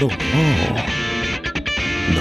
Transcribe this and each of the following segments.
ろ。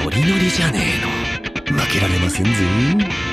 ノリノリじゃねえの。負けられませんぜ。